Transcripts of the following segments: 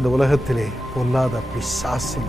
இந்த உலகத்திலே பொல்லாத பிசாசின்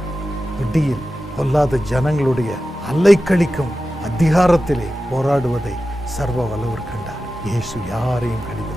பிடியில் பொல்லாத ஜனங்களுடைய அல்லைக்கழிக்கும் அதிகாரத்திலே போராடுவதை சர்வ வல்லவர் கண்டார். இயேசு யாரையும் கடிந்து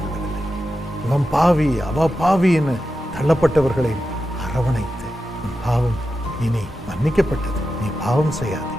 இவன் பாவி அவ பாவின்னு தள்ளப்பட்டவர்களை அரவணைத்து பாவம் இனி மன்னிக்கப்பட்டது. நீ பாவம் செய்யாதே.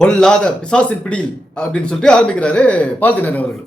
பொல்லாத பிசாசின் பிடியில் அப்படின்னு சொல்லிட்டு ஆரம்பிக்கிறாரு பால்தினன் அவர்கள்.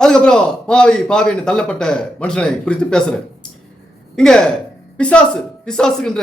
அதுக்கப்புறம் பாவி பாவின்னு தள்ளப்பட்ட மனுஷனை குறித்து பேசுறாரு. இங்க பிசாசு பிசாசுன்ற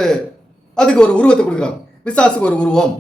அதுக்கு ஒரு உருவத்தை கொடுக்குறாங்க பிசாசுக்கு ஒரு உருவம்.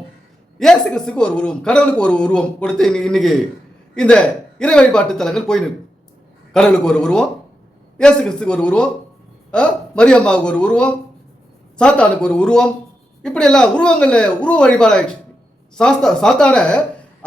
இயேசு கிறிஸ்துக்கு ஒரு உருவம். கடவுளுக்கு ஒரு உருவம் கொடுத்து இன்னைக்கு இந்த இறை வழிபாட்டு தலங்கள் போயின்னு கடவுளுக்கு ஒரு உருவம் இயேசு கிறிஸ்துக்கு ஒரு உருவம் மரியம்மாவுக்கு ஒரு உருவம் சாத்தானுக்கு ஒரு உருவம். இப்படி எல்லாம் உருவங்கள்ல உருவ வழிபாடு ஆயிடுச்சு. சாஸ்தா சாத்தான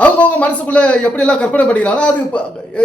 அவங்கவுங்க மனசுக்குள்ள எப்படி எல்லாம் கற்பனை பண்ணிக்கிறாங்க அது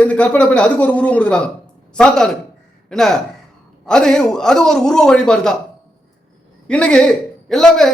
இந்த கற்பனை பண்ணி அதுக்கு ஒரு உருவம் கொடுக்குறாங்க. சாத்தானுக்கு. என்ன? அது அது ஒரு உருவ வழிபாடு தான். இன்னைக்கு எல்லாமே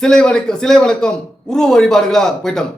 சிலை வணக்கம் சிலை வணக்கம் உருவ வழிபாடுகளாக போயிட்டாங்க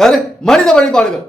யாரு? மனித வழிபாடுகள்.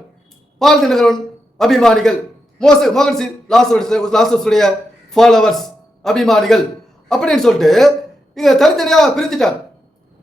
பால் தினகரன் அபிமானிகள். மோச மோகன் சிங் லாஸ்ட் லாஸ்டோஸுடைய ஃபாலோவர்ஸ் அபிமானிகள். அப்படின்னு சொல்லிட்டு இங்கே தனித்தனியாக பிரிஞ்சுட்டாங்க.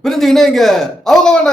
பிரிஞ்சுக்கின்னு இங்கே அவங்க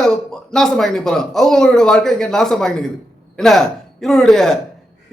நாசமாகி நிற்கிறாங்க. அவங்கவுங்களுடைய வாழ்க்கை இங்கே நாசமாகி நிற்குது என்ன? இவருடைய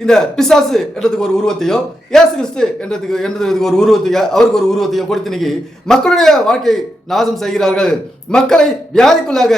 இந்த பிசாசு என்றதுக்கு ஒரு உருவத்தையும் ஏசு கிறிஸ்து என்றதுக்கு என்றதுக்கு ஒரு உருவத்தையும் அவருக்கு ஒரு உருவத்தையும் கொடுத்து இன்னைக்கு மக்களுடைய வாழ்க்கையை நாசம் செய்கிறார்கள். மக்களை வியாதிக்குள்ளாக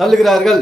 தள்ளுகிறார்கள்.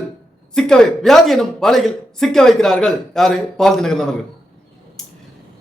சிக்க வியாதி எனும் வலையில் சிக்க வைக்கிறார்கள். யாரு? பால்தினகரன் அவர்கள்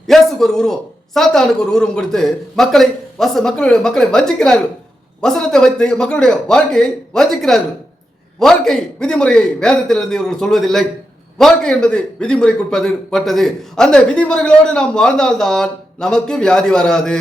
இயேசுக்கு ஒரு உருவம் சாத்தானுக்கு ஒரு உருவம் கொடுத்து மக்களை வச மக்களுடைய மக்களை வஞ்சிக்கிறார்கள். வசனத்தை வைத்து மக்களுடைய வாழ்க்கையை வஞ்சிக்கிறார்கள். வாழ்க்கை விதிமுறையை வேதத்திலிருந்து இவர்கள் சொல்வதில்லை. வாழ்க்கை என்பது விதிமுறைக்குட்பது பட்டது அந்த விதிமுறைகளோடு நாம் வாழ்ந்தால்தான் நமக்கு வியாதி வராது.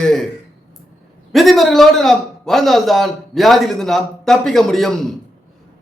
விதிமுறைகளோடு நாம் வாழ்ந்தால்தான் வியாதியிலிருந்து நாம் தப்பிக்க முடியும்.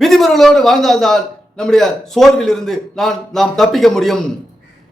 விதிமுறைகளோடு வாழ்ந்தால்தான் நம்முடைய சோர்விலிருந்து நான் நாம் தப்பிக்க முடியும்.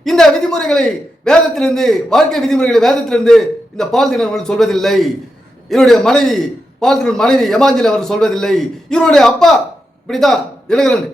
இந்த விதிமுறைகளை வேதத்திலிருந்து வாழ்க்கை விதிமுறைகளை வேதத்திலிருந்து இந்த பால்தினன் அவர்கள் சொல்வதில்லை. இவருடைய மனைவி பால்தினன் மனைவி யமாஞ்சலி அவர் சொல்வதில்லை. இவருடைய அப்பா இப்படிதான் தினகரன்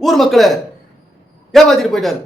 ஊர் மக்களை ஏமாத்திட்டு போயிட்டாரு.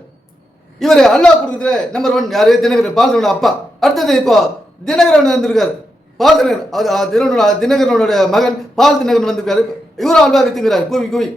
இவர் அல்லாஹ் கொடுக்குற நம்பர் ஒன் யாரு? தினகரன் பால்தினோட அப்பா. அடுத்தது இப்போ தினகரன் வந்திருக்காரு. பால் அது தினகரனோட தினகரனோட மகன் பால் தினகரன் வந்திருக்காரு. இவரும் அல்வா வித்துங்கிறார் கூவி கூவி.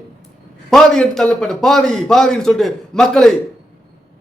பாவி என்று தள்ளப்பட்ட பாவி பாவின்னு சொல்லிட்டு மக்களை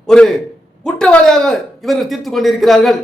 ஒரு குற்றவாளியாக இவர்கள் தீர்த்து கொண்டிருக்கிறார்கள்.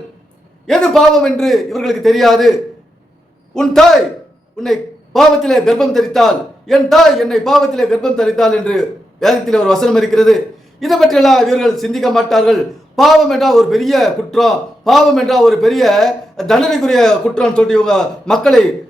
எது பாவம் என்று இவர்களுக்கு தெரியாது. உன் தாய் உன்னை பாவத்திலே கர்ப்பம் தரித்தால் என் தாய் என்னை பாவத்திலே கர்ப்பம் தரித்தால் என்று வேதத்தில் ஒரு வசனம் இருக்கிறது. இதை பற்றியெல்லாம் இவர்கள் சிந்திக்க மாட்டார்கள். பாவம் என்றால் ஒரு பெரிய குற்றம் பாவம் என்றால் ஒரு பெரிய தண்டனைக்குரிய குற்றம் சொல்லி இவங்க மக்களை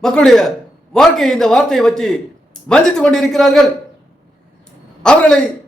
மக்களுடைய வாழ்க்கையை இந்த வார்த்தையை வச்சு வஞ்சித்துக் கொண்டிருக்கிறார்கள். அவர்களை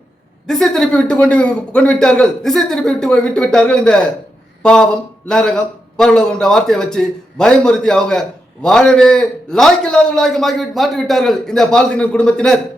திசை திருப்பி விட்டு கொண்டு கொண்டு விட்டார்கள். திசை திருப்பி விட்டு விட்டு விட்டார்கள் இந்த பாவம் நரகம் பரலோகம் என்ற வார்த்தையை வச்சு பயமுறுத்தி அவங்க வாழவே லாய்க்கில்லாதவர்களாக மாற்றி விட்டு- மாற்றி விட்டார்கள் இந்த பாலத்தினர் குடும்பத்தினர்.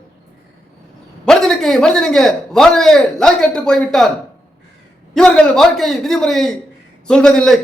மனிதனுக்கு மனிதனுங்க இங்கே வாழவே லாய்க்கற்று போய்விட்டான். இவர்கள் வாழ்க்கை விதிமுறையை சொல்வதில்லை.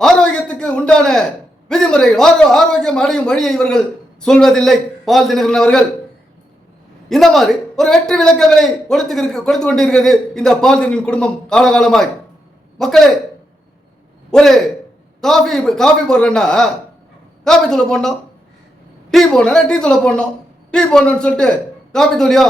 ஆரோக்கியத்துக்கு உண்டான விதிமுறை ஆரோக்கியம் அடையும் வழியை இவர்கள் சொல்வதில்லை. பால் தினகரன் அவர்கள் இந்த மாதிரி ஒரு வெற்றி விளக்கங்களை கொடுத்து கொடுத்து கொண்டிருக்கிறது இந்த பால் தினகரன் குடும்பம் காலகாலமாய். மக்களே ஒரு காஃபி காஃபி போடுறேன்னா காஃபி தூளை போடணும். டீ போடணும்னா டீ தூளை போடணும். டீ போடணும்னு சொல்லிட்டு காஃபி தூளியா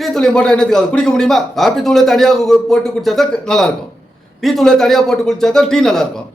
டீ தூளியும் போட்டால் என்னத்துக்கு? ஆகுது? குடிக்க முடியுமா? காப்பி தூளை தனியாக போட்டு குடித்தா தான் நல்லா இருக்கும் டீ தூளை தனியாக போட்டு குடித்தா தான் டீ நல்லாயிருக்கும்.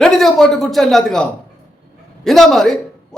ரெண்டுத்தையும் போட்டு குடித்தா எல்லாத்துக்கும் ஆகும்? இந்த மாதிரி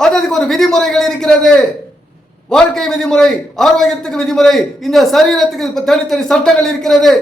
அதுக்கு ஒரு விதிமுறைகள் இருக்கிறது. வாழ்க்கை விதிமுறை ஆரோக்கியத்துக்கு விதிமுறை இந்த சரீரத்துக்கு தனித்தனி சட்டங்கள் இருக்கிறது.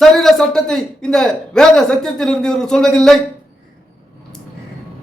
சரீர சட்டத்தை இந்த வேத சத்தியத்திலிருந்து இவர்கள் சொல்வதில்லை.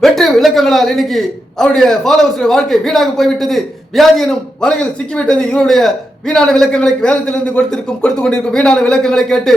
வெற்றி விளக்கங்களால் இன்னைக்கு அவருடைய ஃபாலோவர்ஸுடைய வாழ்க்கை வீணாக போய்விட்டது. வியாதி எனும் வலையில் சிக்கிவிட்டது இவருடைய வீணான விளக்கங்களை வேதத்திலிருந்து கொடுத்திருக்கும் கொடுத்து கொண்டிருக்கும் வீணான விளக்கங்களை கேட்டு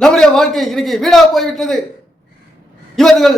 நம்முடைய வாழ்க்கை இன்னைக்கு வீணாக போய்விட்டது. இவர்கள்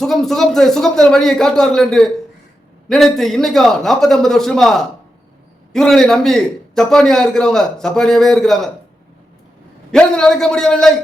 சுகம் சுகம் சுகம் தர வழியை காட்டுவார்கள் என்று நினைத்து இன்னைக்கும் நாற்பத்தி ஐம்பது வருஷமா இவர்களை நம்பி ஜப்பானியா இருக்கிறவங்க ஜப்பானியாவே இருக்கிறாங்க. எழுந்து நடக்க முடியவில்லை.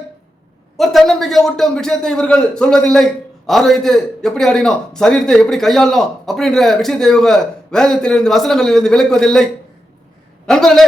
ஒரு தன்னம்பிக்கை ஊட்டும் விஷயத்தை இவர்கள் சொல்வதில்லை. ஆரோக்கியத்தை எப்படி அடையணும்? சரீரத்தை எப்படி கையாளணும்? அப்படின்ற விஷயத்தை இவங்க வேதத்திலிருந்து வசனங்களிலிருந்து விளக்குவதில்லை. நண்பர்களே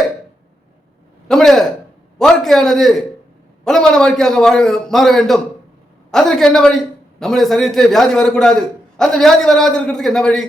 நம்முடைய வாழ்க்கையானது வளமான வாழ்க்கையாக வாழ மாற வேண்டும். அதற்கு என்ன வழி? நம்முடைய சரீரத்திலே வியாதி வரக்கூடாது. அந்த வியாதி வராது இருக்கிறதுக்கு என்ன வழி?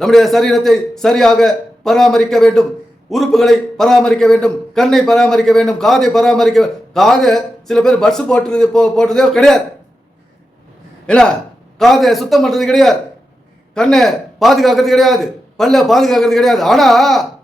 நம்முடைய சரீரத்தை சரியாக பராமரிக்க வேண்டும். உறுப்புகளை பராமரிக்க வேண்டும். கண்ணை பராமரிக்க வேண்டும். காதை பராமரிக்க காது காதை சில பேர் பட்ஸ் போட்டுறது போ போட்டதே கிடையாது. என்ன காதை சுத்தம் பண்ணுறது கிடையாது. கண்ணை பாதுகாக்கிறது கிடையாது. பல்ல பாதுகாக்கிறது கிடையாது. ஆனால்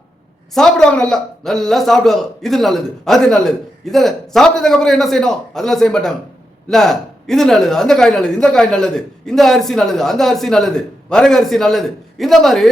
சாப்பிடுவாங்க நல்லா. நல்லா சாப்பிடுவாங்க. இது நல்லது அது நல்லது. இதை சாப்பிட்டதுக்கு அப்புறம் என்ன செய்யணும்? அதெல்லாம் செய்ய மாட்டாங்க. இல்லை இது நல்லது அந்த காய் நல்லது இந்த காய் நல்லது இந்த அரிசி நல்லது அந்த அரிசி நல்லது வரகு அரிசி நல்லது. இந்த மாதிரி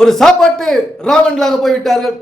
ஒரு சாப்பாட்டு ராவன்களாக போய்விட்டார்கள்.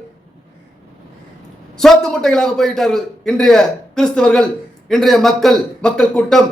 சோத்து முட்டைகளாக போய்விட்டார்கள். இன்றைய கிறிஸ்தவர்கள் இன்றைய மக்கள் மக்கள் கூட்டம்.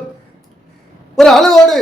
ஒரு அளவோடு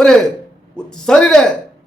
ஒரு சரீர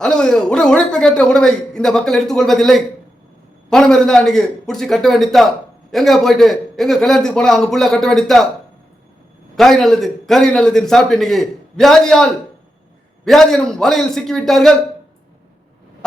அளவு உணவு உழைப்புக்கேற்ற உணவை இந்த மக்கள் எடுத்துக்கொள்வதில்லை. பணம் இருந்தால் அன்னைக்கு பிடிச்சி கட்ட வேண்டித்தா. எங்கே போயிட்டு? எங்கே கல்யாணத்துக்கு போனால் அங்கே புள்ள கட்ட வேண்டித்தா? காய் நல்லது கறி நல்லதுன்னு சாப்பிட்டு இன்னைக்கு வியாதியால் வியாதி எனும் வலையில் சிக்கிவிட்டார்கள்.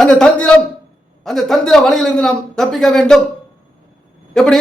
அந்த தந்திரம் அந்த தந்திர வலையிலிருந்து நாம் தப்பிக்க வேண்டும். எப்படி?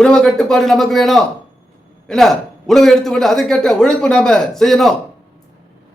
உணவு கட்டுப்பாடு நமக்கு வேணும். என்ன? உணவை எடுத்துக்கொண்டு அதுக்கேற்ற உழைப்பு நாம செய்யணும்.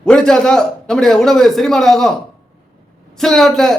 உழைச்சாதான் நம்முடைய உணவு செரிமானம் ஆகும். சில நாட்டில்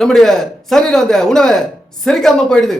நம்முடைய சரீரம் அந்த உணவை செரிக்காம போயிடுது.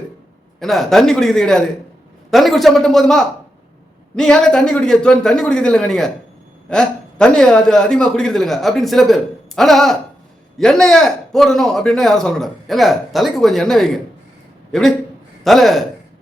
என்ன தண்ணி குடிக்கிறது கிடையாது. தண்ணி குடிச்சா மட்டும் போதுமா? நீ ஏங்க தண்ணி குடிக்க தண்ணி குடிக்கிறது இல்லைங்க நீங்க? தண்ணி அது அதிகமாக குடிக்கிறது இல்லைங்க அப்படின்னு சில பேர். ஆனால் எண்ணெயை போடணும் அப்படின்னு யாரும் சொல்ல மாட்டாங்க. ஏங்க தலைக்கு கொஞ்சம் எண்ணெய் வைங்க. எப்படி? தலை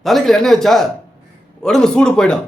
தலைக்கில் எண்ணெய் வச்சா உடம்பு சூடு போயிடும்.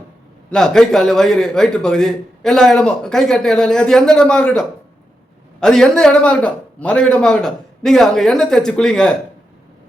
இல்லை கை கால் வயிறு வயிற்று பகுதி எல்லா இடமும். கை கட்ட இடம் இல்லை. அது எந்த இடமா இருக்கட்டும். அது எந்த இடமா இருக்கட்டும். மர இடமா இருக்கட்டும் எண்ணெய் தேய்ச்சி குளிங்க.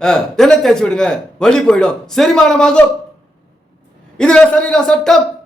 ஆ, தேய்ச்சி விடுங்க. வழி போயிடும். செரிமானமாகும். இதுவே சரீர சட்டம்.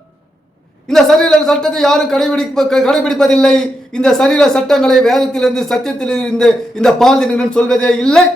இந்த சரீர சட்டத்தை யாரும் கடைபிடிப்ப க- கடைபிடிப்பதில்லை. இந்த சரீர சட்டங்களை வேதத்திலிருந்து சத்தியத்திலிருந்து இந்த பால்தினன் சொல்வதே இல்லை.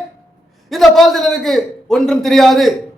இந்த பால்தினருக்கு ஒன்றும் தெரியாது.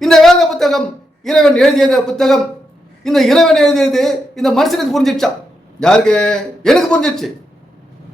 இந்த வேத புத்தகம் இறைவன் எழுதியத புத்தகம். இந்த இறைவன் எழுதியது இந்த மனுஷனுக்கு புரிஞ்சிடுச்சா? யாருக்கு? எனக்கு புரிஞ்சிடுச்சு.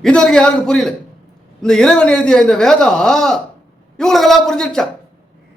இது வரைக்கும் யாருக்கு புரியல. இந்த இறைவன் எழுதிய இந்த வேதம் இவங்களுக்கெல்லாம் புரிஞ்சிடுச்சா?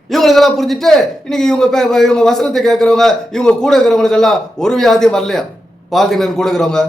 இவங்களுக்கெல்லாம் புரிஞ்சுட்டு இன்னைக்கு இவங்க பே- இவங்க வசனத்தை கேட்குறவங்க இவங்க கூட இருக்கிறவங்களுக்கெல்லாம் ஒரு வியாதியும் வரலையா? பால்தினன் கூட இருக்கிறவங்க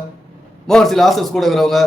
மோகன் சில ஆசஸ் கூட இருக்கிறவங்க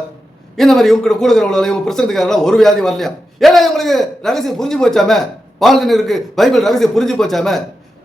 இந்த மாதிரி இவங்க கூட கூட இவங்க பிரசங்கத்துக்காரலாம் ஒரு வியாதி வரலையா? ஏன்னா இவங்களுக்கு ரகசியம் புரிஞ்சு போச்சாமே? பால்தினருக்கு பைபிள் ரகசியம் புரிஞ்சு போச்சாமே?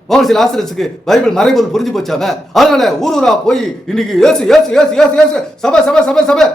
மோகன் சில ஆசிரியர்ஸுக்கு பைபிள் மறைபொருள் புரிஞ்சு போச்சாமே? அதனால ஊர் ஊரா போய் இன்னைக்கு ஏசு ஏசு ஏசு ஏசு ஏசு சபை சபை சபை சபை.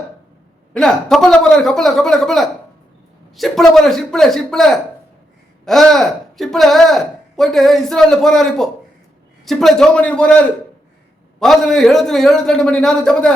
என்ன? கப்பலில் போறாரு கப்பலை கப்பலை கப்பல்ல. ஷிப்பில் போகிற ஷிப்பில் ஷிப்பில் ஷிப்பில் போயிட்டு இஸ்ரேலில் போகிறாரு இப்போ. ஷிப்பில் ஜெர்மனியில் போகிறாரு வாசல் எழுபத்தி எழுபத்தி ரெண்டு மணி நேரம் ஜபத்தை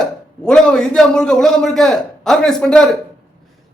உலகம் இந்தியா முழுக்க உலகம் முழுக்க ஆர்கனைஸ் பண்ணுறாரு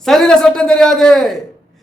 சரீர சட்டம் தெரியாது.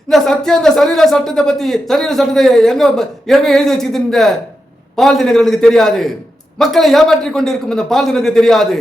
இந்த சத்தியம் இந்த சரீர சட்டத்தை பற்றி சரீர சட்டத்தை எங்க எங்க எழுதி வச்சுக்கிட்டு பால் தினகரனுக்கு தெரியாது. மக்களை ஏமாற்றி கொண்டிருக்கும் இந்த பால் தினகருக்கு தெரியாது.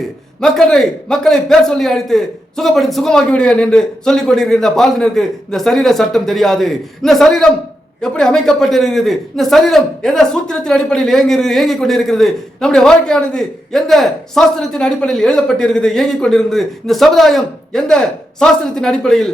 மக்களை மக்களை பேர் சொல்லி அழைத்து சுகப்படுத்தி சுகமாக்கி விடுவேன் என்று சொல்லிக் கொண்டிருக்கிற இந்த பால் தினருக்கு இந்த சரீர சட்டம் தெரியாது. இந்த சரீரம் எப்படி அமைக்கப்பட்டிருக்கிறது? இந்த சரீரம் எந்த சூத்திரத்தின் அடிப்படையில் இயங்குகிறது இயங்கிக் கொண்டிருக்கிறது நம்முடைய வாழ்க்கையானது எந்த சாஸ்திரத்தின் அடிப்படையில் எழுதப்பட்டிருக்கிறது இயங்கிக் கொண்டிருக்கிறது இந்த சமுதாயம் எந்த சாஸ்திரத்தின் அடிப்படையில்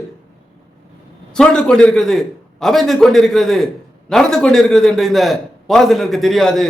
சுழன்று கொண்டிருக்கிறது? அமைந்து கொண்டிருக்கிறது? நடந்து கொண்டிருக்கிறது என்று இந்த பால்தனருக்கு தெரியாது.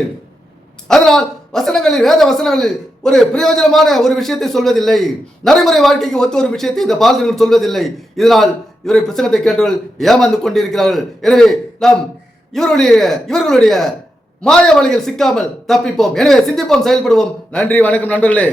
அதனால் வசனங்களில் வேத வசனங்களில் ஒரு பிரயோஜனமான ஒரு விஷயத்தை சொல்வதில்லை. நடைமுறை வாழ்க்கைக்கு ஒத்து ஒரு விஷயத்தை இந்த பால்தனர்கள் சொல்வதில்லை. இதனால் இவரை பிரசங்கத்தை கேட்டவர்கள் ஏமாந்து கொண்டிருக்கிறார்கள். எனவே நாம் இவருடைய இவர்களுடைய மாய வழியில் சிக்காமல் தப்பிப்போம். எனவே சிந்திப்போம் செயல்படுவோம். நன்றி வணக்கம் நண்பர்களே.